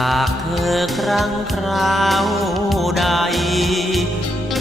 จากเธอครั้งคราวใด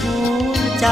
หัวใจ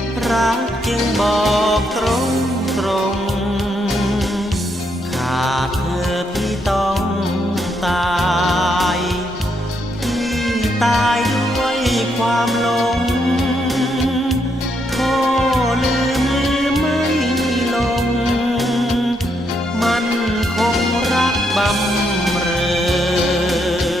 ำเรอ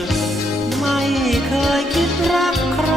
ไม่เคยคิดรักใคร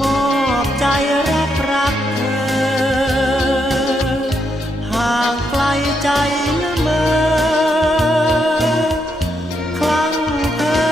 มอบใจรักรักเธอ ห่างไกลใจละเมอคลั่งเธอ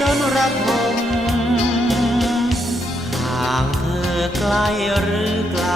จนระทมห่างเธอไกลหรือไกล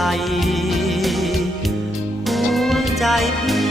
หัวใจพี่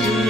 คืน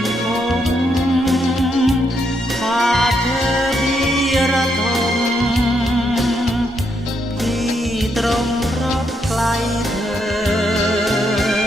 เธอ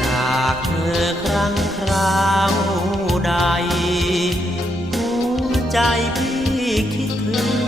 จากเธอครั้งคราวใดหัวใจพี่คิดถึง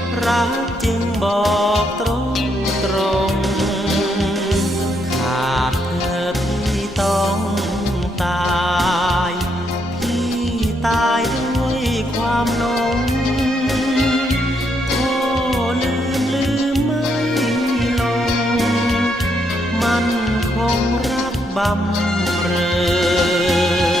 บำเรอ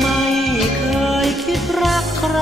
ไม่เคยคิดรักใคร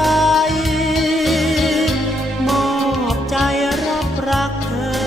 มอบใจรับรักเธอ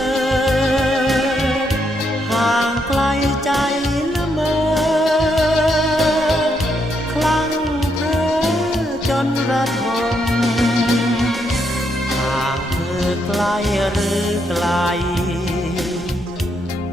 ห่างไกลใจละเมอ คลั่งเธอจนระทมห่างเธอไกลหรือไกล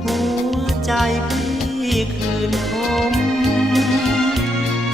หัวใจ คืนคม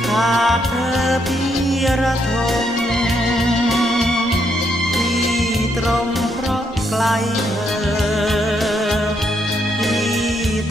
ขาดเธอพี่ระทมที่ตรมเพราะไกลเธอที่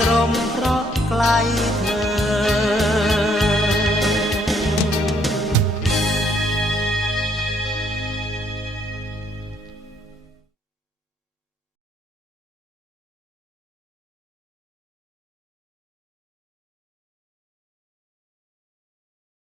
ตรมเพราะไกลเธอ